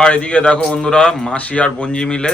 আর এদিকে দেখো বন্ধুরা, মাসি আর বঞ্জি মিলে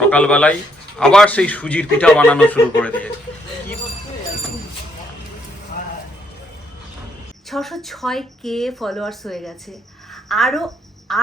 সকালবেলায় আবার সেই সুজির পিঠা বানানো শুরু করে দিয়েছে। ছশো ছয় কে ফলোয়ার্স হয়ে গেছে। আরও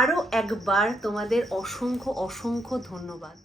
আরও একবার তোমাদের অসংখ্য অসংখ্য ধন্যবাদ।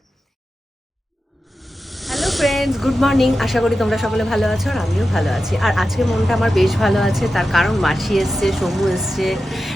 ফ্রেন্ডস গুড মর্নিং আশা করি তোমরা সকলে ভালো আছো আর আমিও ভালো আছি। আর আজকে মনটা আমার বেশ ভালো আছে, তার কারণ মাসি এসছে, সমু এসছে,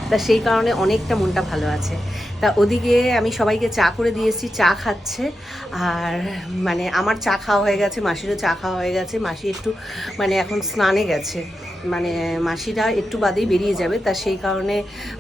তা সেই কারণে অনেকটা মনটা ভালো আছে। তা ওদিকে আমি সবাইকে চা করে দিয়েছি চা খাচ্ছে। আর মানে আমার চা খাওয়া হয়ে গেছে, মাসিরও চা খাওয়া হয়ে গেছে। মাসি একটু মানে এখন স্নানে গেছে। মানে মাসিরা একটু বাদেই বেরিয়ে যাবে, তা সেই কারণে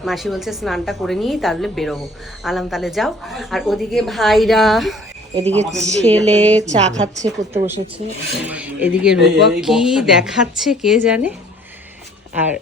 মাসি বলছে স্নানটা করে নিয়েই তাহলে বেরোবো। আলাম তাহলে যাও। আর ওদিকে ভাইরা এদিকে ছেলে চা খাচ্ছে করতে বসেছে। এদিকে রূপক কি দেখাচ্ছে কে জানে? আর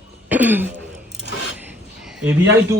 টু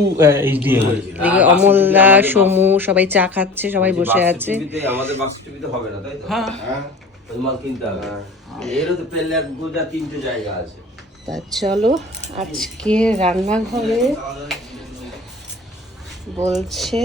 এদিকে অমলদা সমু সবাই চা খাচ্ছে সবাই বসে আছে। আমাদের বাক্স টিভিতে হবে না তাই তো? হ্যাঁ। ওই মাল কিনতে হবে। এরও তো পেলে এক গোটা তিনটে জায়গা আছে। তা চলো আজকে রান্নাঘরে বলছে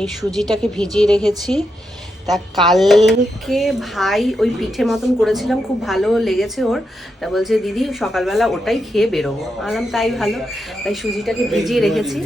এই সুজিটাকে ভিজিয়ে রেখেছি। তা কালকে ভাই ওই পিঠে মতন করেছিলাম খুব ভালো লেগেছে ওর। তা বলছে দিদি সকালবেলা ওটাই খেয়ে বেরোবো। আলাম তাই ভালো। তাই সুজিটাকে ভিজিয়ে রেখেছি।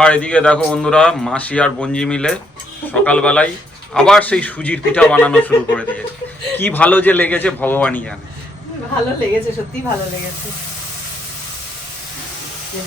আর এদিকে দেখো বন্ধুরা মাসি আর বঞ্জি মিলে সকালবেলায় আবার সেই সুজির পিঠা বানানো শুরু করে দিয়েছে। কি ভালো যে লেগেছে ভগবানই জানে। ভালো লেগেছে সত্যি ভালো লেগেছে।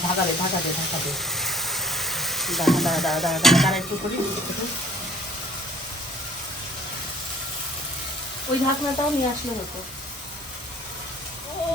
ভাগালে ভাগালে ভাগালে দাঁড়া দাঁড়া দাঁড়া দাঁড়া দাঁড়া দাঁড়া একটু করি একটু। ওই ঢাকনাটাও নিয়ে আসলে হতো ও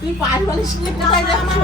তুই পায়ের বালিশ নিয়ে কোথায় যাচ্ছ?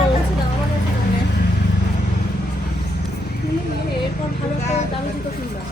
এরপর ভালো দামি জুতো কিনবা।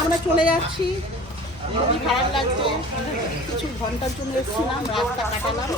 আমরা চলে যাচ্ছি। খুবই খারাপ লাগছে। কিছু ঘণ্টার জন্য এসেছিলাম রাস্তা কাটালাম।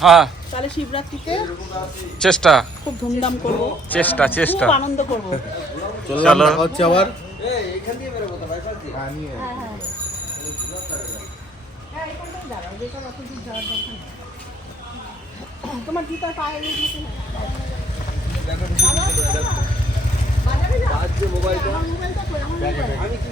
হ্যাঁ। তাহলে শিবরাত্রিতে চেষ্টা। খুব ধুমধাম করব। চেষ্টা চেষ্টা। আনন্দ করব। চলো। হচ্ছে আবার। আমি কি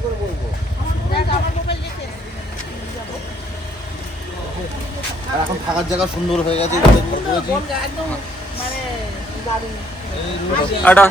করে বলব দেখ, আমার মোবাইল রেখে এসেছি। আর এখন থাকার জায়গা সুন্দর হয়ে গেছে মানে টাটা।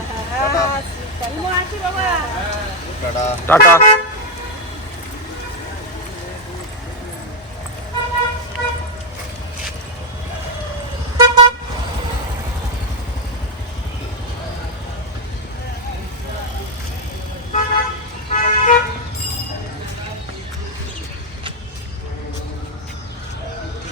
টাটা।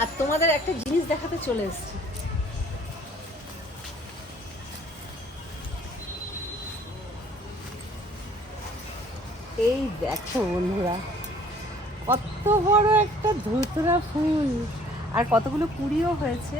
আর তোমাদের একটা জিনিস দেখাতে চলে এসেছি। এই দেখো বন্ধুরা কত বড় একটা ধুতরা ফুল। আর কতগুলো কুড়িও হয়েছে।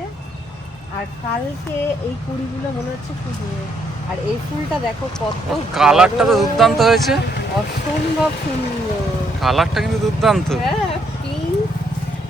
আর কালকে এই কুড়িগুলো মনে হচ্ছে ফুটবে আর এই ফুলটা দেখো কত কালারটা তো দুর্দান্ত হয়েছে। অসম্ভব সুন্দর। কালারটা কিন্তু দুর্দান্ত। হ্যাঁ পিঙ্ক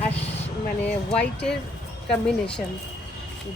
আর মানে হোয়াইটের কম্বিনেশন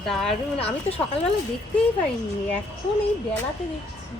দারুণ। আমি তো সকালবেলা দেখতেই পাইনি। এখন এই বেলাতে দেখছি।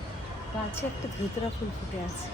গাছে একটা ধুতরা ফুল ফুটে আছে।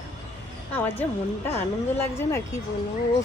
আমার যে মনটা আনন্দ লাগছে না, কি বলব?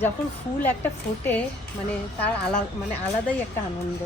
যখন ফুল একটা ফোটে মানে তার আলাদা মানে আলাদাই একটা আনন্দ।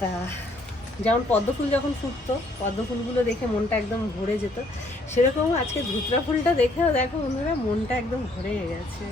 তা, যেমন পদ্মফুল যখন ফুটতো পদ্মফুলগুলো দেখে মনটা একদম ভরে যেত। সেরকম আজকে ধুতরা ফুলটা দেখেও দেখো বন্ধুরা, মনটা একদম ভরে গেছে।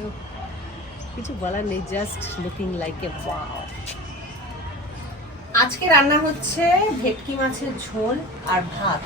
কিছু বলার নেই just looking like a wow আজকে রান্না হচ্ছে ভেটকি মাছের ঝোল আর ভাত।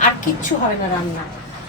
আর কিচ্ছু হবে না রান্না।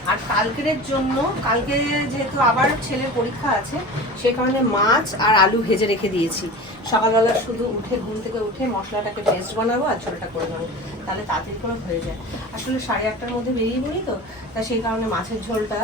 আর কালকের জন্য কালকে যেহেতু আবার ছেলের পরীক্ষা আছে সে কারণে মাছ আর আলু ভেজে রেখে দিয়েছি। সকালবেলা শুধু উঠে ঘুম থেকে উঠে মশলাটাকে পেস্ট বানাবো আর ঝোলটা করে নেব। তাহলে তাড়াতাড়ি করে হয়ে যায়। আসলে সাড়ে আটটার মধ্যে বেরিয়ে পড়ি তো তা সেই কারণে মাছের ঝোলটা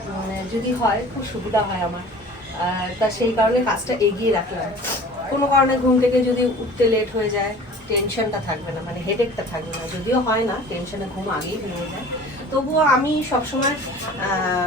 উম, যদি হয় খুব সুবিধা হয় আমার। তা সেই কারণে কাজটা এগিয়ে রাখলাম কোনো কারণে ঘুম থেকে যদি উঠতে লেট হয়ে যায় টেনশনটা থাকবে না মানে হেডেকটা থাকবে না। যদিও হয় না টেনশনে ঘুম আগেই ভেঙে যায়। তবুও আমি সবসময়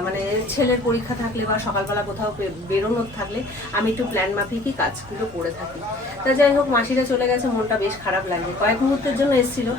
মানে ছেলের পরীক্ষা থাকলে বা সকালবেলা কোথাও বেরোনোর থাকলে আমি একটু প্ল্যান মাফিকই কাজগুলো করে থাকি। তা যাই হোক, মাসিরা চলে গেছে, মনটা বেশ খারাপ লাগবে কয়েক মুহূর্তের জন্য এসেছিল,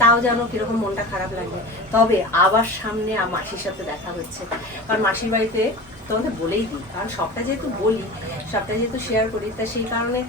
তাও যেন কীরকম মনটা খারাপ লাগবে তবে আবার সামনে মাসির সাথে দেখা হচ্ছে। কারণ মাসির বাড়িতে তোমাদের বলেই দিই কারণ সবটা যেহেতু বলি সবটা যেহেতু শেয়ার করি তা সেই কারণে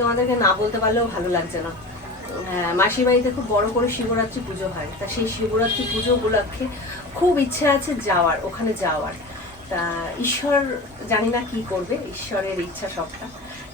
তোমাদেরকে না বলতে পারলেও ভালো লাগছে না। হ্যাঁ, মাসির বাড়িতে খুব বড় করে শিবরাত্রি পুজো হয় তা সেই শিবরাত্রি পুজো উপলক্ষে খুব ইচ্ছে আছে যাওয়ার ওখানে যাওয়ার। তা ঈশ্বর জানি না কি করবে ঈশ্বরের ইচ্ছা সবটা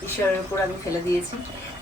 ঈশ্বরের উপর আমি ফেলে দিয়েছি।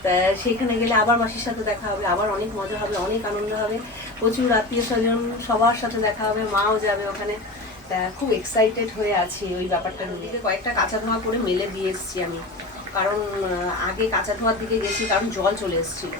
তা সেখানে গেলে আবার মাসির সাথে দেখা হবে আবার অনেক মজা হবে অনেক আনন্দ হবে প্রচুর আত্মীয় স্বজন সবার সাথে দেখা হবে মাও যাবে ওখানে। তা খুব এক্সাইটেড হয়ে আছি ওই ব্যাপারটা দিকে কয়েকটা কাঁচা ধোয়া করে মেলে দিয়ে এসেছি আমি। কারণ আগে কাঁচা ধোয়ার দিকে গেছি, কারণ জল চলে এসেছিল।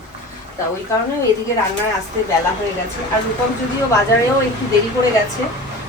তা ওই কারণে এদিকে রান্নায় আসতে বেলা হয়ে গেছে। আর রূপম যদিও বাজারেও একটু দেরি করে গেছে,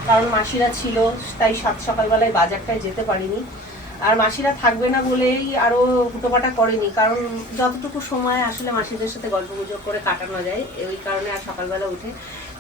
কারণ মাসিরা ছিল, তাই সাত সকালবেলায় বাজারটায় যেতে পারিনি। আর মাসিরা থাকবে না বলেই আরও হুটোপাটা করেনি, কারণ যতটুকু সময় আসলে মাসিদের সাথে গল্প গুজব করে কাটানো যায়, ওই কারণে আর সকালবেলা উঠে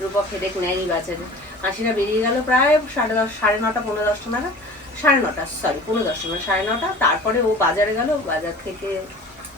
রূপক হেডেক নেয়নি বাজারে মাসিরা বেরিয়ে গেল প্রায় সাড়ে দশ সাড়ে নটা পনেরো দশটা নাগাদ সাড়ে নটা সরি পনেরো দশটা না সাড়ে নটা তারপরে ও বাজারে গেল বাজার থেকে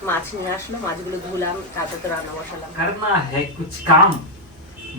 মাছ নিয়ে আসলো মাছগুলো ধুলাম তারপর তো রান্না বসালাম करना है कुछ काम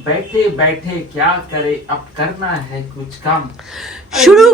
बैठे बैठे क्या करे अब करना है कुछ काम শুরু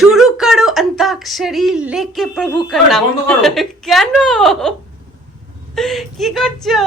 শুরু করো অন্তাক্ষরী লেকে প্রভু কা আরে, নাম বন্ধ করো। কেন কি করছো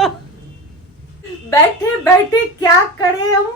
बैठे बैठे क्या करे हम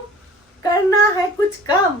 करना है कुछ काम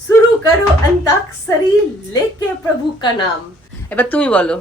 শুরু করো অন্তাক্ষরী লেকে প্রভু কা নাম এবার তুমি বলো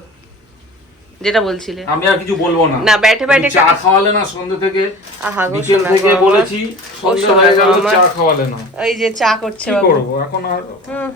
যেটা বলছিলে আমি আর কিছু বলবো না না, ব্যাটে ব্যাটে চা কা- খাওয়ালে না সন্ধ্যে থেকে আহা গো, বিকেল শোনা থেকে গো আমার। বলেছি ও সন্ধ্যে শোনা হয়ে গো গেল আমার। চা খাওয়ালে না ওই যে চা করছে কি বাবু করবো এখন আর হুম,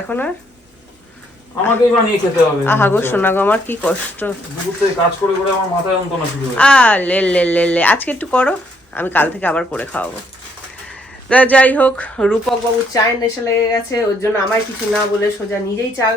এখন আর আমাকেই বানিয়ে খেতে হবে। আহা গো শোনা গো আমার কি কষ্ট। কাজ করে করে আমার মাথায় যন্ত্রণা শুরু হয়েছে আ লে লে লে লে। আজকে একটু করো আমি কাল থেকে আবার করে খাওয়াবো। যাই হোক রূপক বাবু চায়ের নেশা লেগে গেছে ওর জন্য আমায় কিছু না বলে সোজা নিজেই চা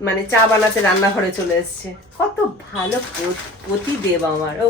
মানে চা বানাতে রান্নাঘরে চলে এসেছে। কত ভালো প- পতিদেব আমার ও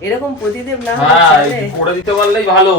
এরকম প্রতিদেব না হ্যাঁ করে দিতে পারলেই ভালো।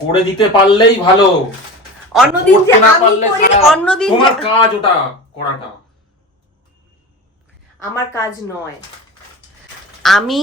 করে দিতে পারলেই ভালো। অন্যদিন যে আমি করি অন্যদিন তোমার কাজ ওটা করাটা। আমার কাজ নয়। আমি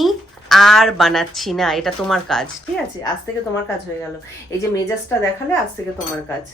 আর বানাচ্ছি না এটা তোমার কাজ ঠিক আছে? আজ থেকে তোমার কাজ হয়ে গেল। এই যে মেজাজটা দেখালে আজ থেকে তোমার কাজ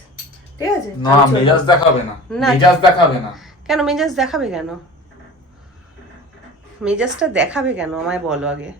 ঠিক আছে? না মেজাজ দেখাবে না। না। মেজাজ দেখাবে না। কেন মেজাজ দেখাবে কেন? মেজাজটা দেখাবে কেন? আমায় বলো আগে।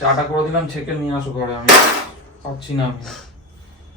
চাটা করে দিলাম ছেঁকে নিয়ে আসো ঘরে আমি পাচ্ছি না আমি।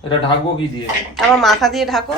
এটা ঢাকবো কি দিয়ে? আমার মাথা দিয়ে ঢাকো।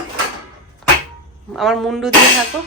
আমার মুন্ডু দিয়ে ঢাকো।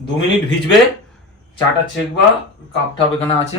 দু মিনিট ভিজবে চাটা ছেঁকবা কাপ টাপ এখানে আছে।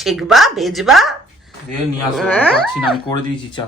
ছেকবা ভেজবা। দিয়ে নিয়ে আসো হ্যাঁ? পাচ্ছি না আমি করে দিয়েছি চা।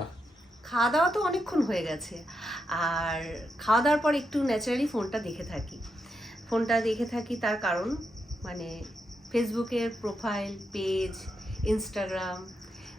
খাওয়া দাওয়া তো অনেকক্ষণ হয়ে গেছে। আর খাওয়া দাওয়ার পর একটু ন্যাচারালি ফোনটা দেখে থাকি। ফোনটা দেখে থাকি তার কারণ মানে ফেসবুকের প্রোফাইল পেজ ইনস্টাগ্রাম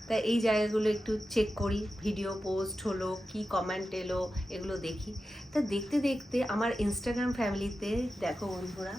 তা এই জায়গাগুলো একটু চেক করি। ভিডিও পোস্ট হলো, কি কমেন্ট এলো, এগুলো দেখি। তা দেখতে দেখতে আমার ইনস্টাগ্রাম ফ্যামিলিতে দেখো বন্ধুরা,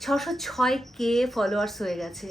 ছশো ছয় কে ফলোয়ার্স হয়ে গেছে।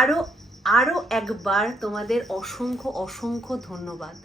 আরও আরও একবার তোমাদের অসংখ্য অসংখ্য ধন্যবাদ।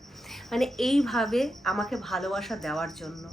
মানে এইভাবে আমাকে ভালোবাসা দেওয়ার জন্য।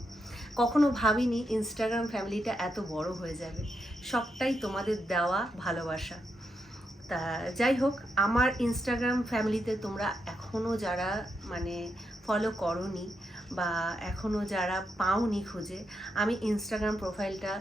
কখনো ভাবিনি ইনস্টাগ্রাম ফ্যামিলিটা এত বড় হয়ে যাবে। সবটাই তোমাদের দেওয়া ভালোবাসা। তা, যাই হোক, আমার ইনস্টাগ্রাম ফ্যামিলিতে তোমরা এখনও যারা মানে ফলো করনি বা এখনও যারা পাওনি খুঁজে, আমি ইনস্টাগ্রাম প্রোফাইলটা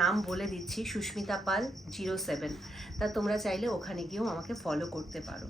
নাম বলে দিচ্ছি সুস্মিতা পাল জিরো সেভেন। তা তোমরা চাইলে ওখানে গিয়েও আমাকে ফলো করতে পারো।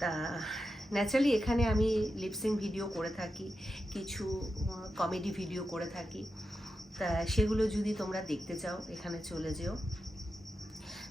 তা ন্যাচারালি এখানে আমি লিপসিং ভিডিও করে থাকি, কিছু কমেডি ভিডিও করে থাকি। তা, সেগুলো যদি তোমরা দেখতে চাও, এখানে চলে যেও।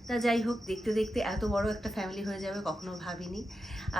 তা যাই হোক, দেখতে দেখতে এত বড় একটা ফ্যামিলি হয়ে যাবে কখনো ভাবিনি।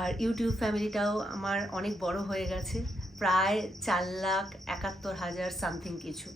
আর ইউটিউব ফ্যামিলিটাও আমার অনেক বড় হয়ে গেছে, প্রায় চার লাখ একাত্তর হাজার সামথিং কিছু।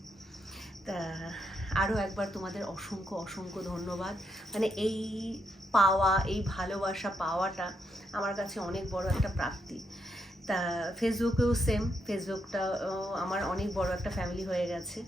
তা আরও একবার তোমাদের অসংখ্য অসংখ্য ধন্যবাদ। মানে এই পাওয়া, এই ভালোবাসা পাওয়াটা আমার কাছে অনেক বড় একটা প্রাপ্তি। তা ফেসবুকেও সেম ফেসবুকটা আমার অনেক বড় একটা ফ্যামিলি হয়ে গেছে।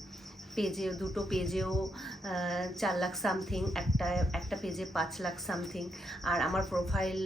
পেজে দুটো পেজেও চার লাখ সামথিং একটা একটা পেজে পাঁচ লাখ সামথিং আর আমার প্রোফাইল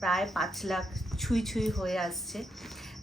প্রায় পাঁচ লাখ ছুঁই ছুঁই হয়ে আসছে।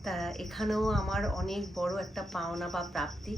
তা এখানেও আমার অনেক বড় একটা পাওনা বা প্রাপ্তি।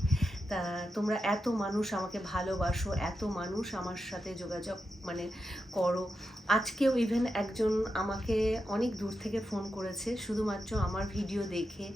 তা তোমরা এত মানুষ আমাকে ভালোবাসো, এত মানুষ আমার সাথে যোগাযোগ মানে করো। আজকেও ইভেন একজন আমাকে অনেক দূর থেকে ফোন করেছে, শুধুমাত্র আমার ভিডিও দেখে।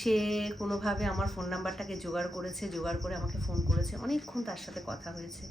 সে কোনোভাবে আমার ফোন নাম্বারটাকে জোগাড় করেছে, জোগাড় করে আমাকে ফোন করেছে। অনেকক্ষণ তার সাথে কথা হয়েছে।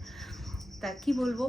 তা কি বলব?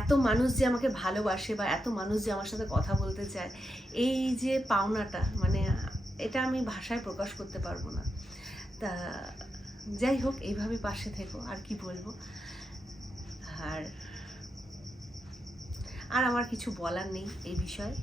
এত মানুষ যে আমাকে ভালোবাসে বা এত মানুষ যে আমার সাথে কথা বলতে চায়, এই যে পাওনাটা মানে এটা আমি ভাষায় প্রকাশ করতে পারব না। তা যাই হোক, এইভাবে পাশে থেকো, আর কি বলব? আর আর আমার কিছু বলার নেই এই বিষয়ে।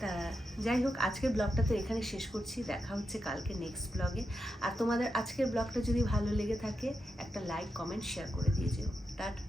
তা, যাই হোক, আজকের ব্লগটা তো এখানে শেষ করছি। দেখা হচ্ছে কালকে নেক্সট ব্লগে আর তোমাদের আজকের ব্লগটা যদি ভালো লেগে থাকে, একটা লাইক কমেন্ট শেয়ার করে দিয়ে যেও। টাটা